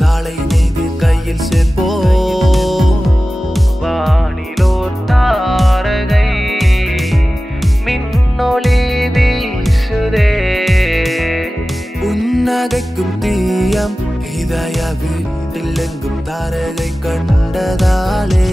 சாலை நெய்து கையில் சேர்ப்போம். வானிலோர் தாரகை மின்னொளி வீசுதே. புன்னகைக்கும் தீயம் இதய வீட்டில் எங்கும் தாரகை கண்டதாலே.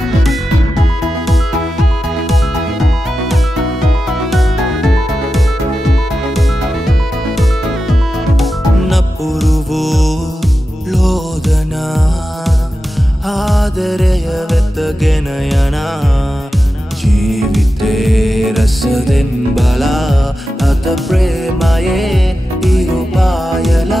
උඹලා අත ප්‍රේමයේ ඉරුපායලා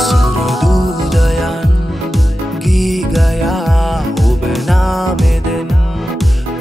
සුරදූදයන් ගීගයා ඔබනාමෙදෙන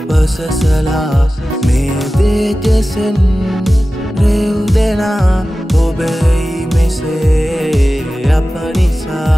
පසසලා මේ දේජසෙන් රෙව් දෙනා ඔබයි මෙසේ අප නිසා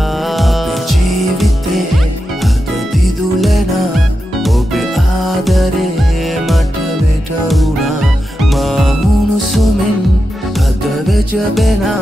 جبنا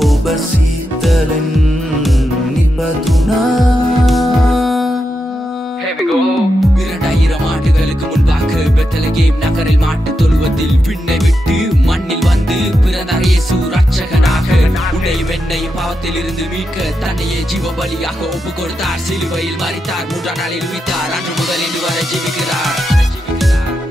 وبسيط நிபதுனா இரண்டாயிரம் முன்பாக நகரில் மாட்டு தொழுவத்தில் பின்னை விட்டு மண்ணில் வந்து பிறந்த இயேசு ரட்சகனாக உன்னையும் என்னையும் பாவத்தில் இருந்து மீட்க தன்னையே ஜீவ பலியாக ஒப்பு கொடுத்தார் சிலுவையில் மறித்தார் மூன்றாம் நாளில் உயித்தார் அன்று முதல் இன்று வரை ஜீவிக்கிறார்.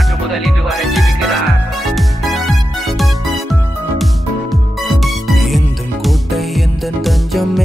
அன்று முதல் இன்று வரை ஜீவிக்கிறார்.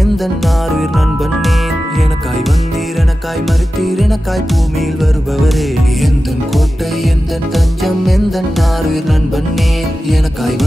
எந்த நார்வீர் ஆறுயிர் நண்பன் நீர்? எனக்காய் வந்தீர் எனக்காய் மறுத்தீர் எனக்காய் பூமியில் வருபவரே. எந்த கோட்டை எந்த தஞ்சம் எந்த நார்வீர் நண்பன் நீர்? எனக்காய் வந்தீர் எனக்காய்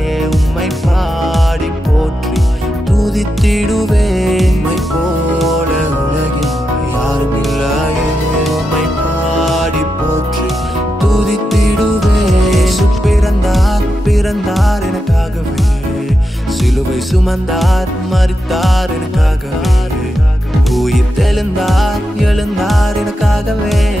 பிறந்தார் எனக்காகவே. சிலுவை சுமந்தார் மறித்தார் எனக்காகவே. உயிர் தெழுந்தார் எழுந்தார் எனக்காகவே.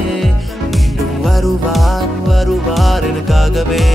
மீண்டும் வருவார் வருவார் எனக்காகவே.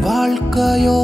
வாழ்க்கையோ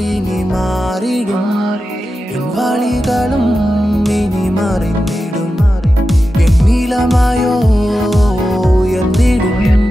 இனி மாறிடும். என் வழிகளும் இனி மறைந்திடும் நீளமாயோ உயர்ந்திடும் என்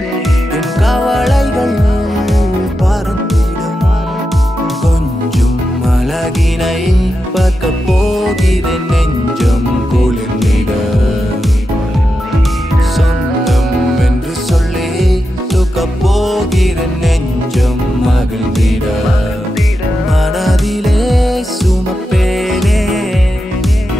கவலைகள் பறந்திடும் கொஞ்சம் அழகினை பார்க்க போகிறேன்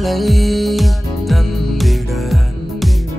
നാളെ നന്ദിട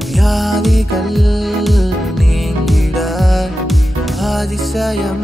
വ്യാധികൾ നീങ്ങിട അതിശയം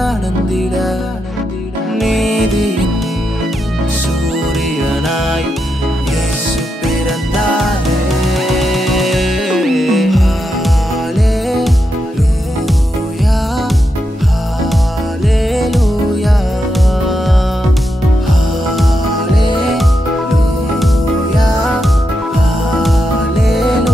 നടന്നിട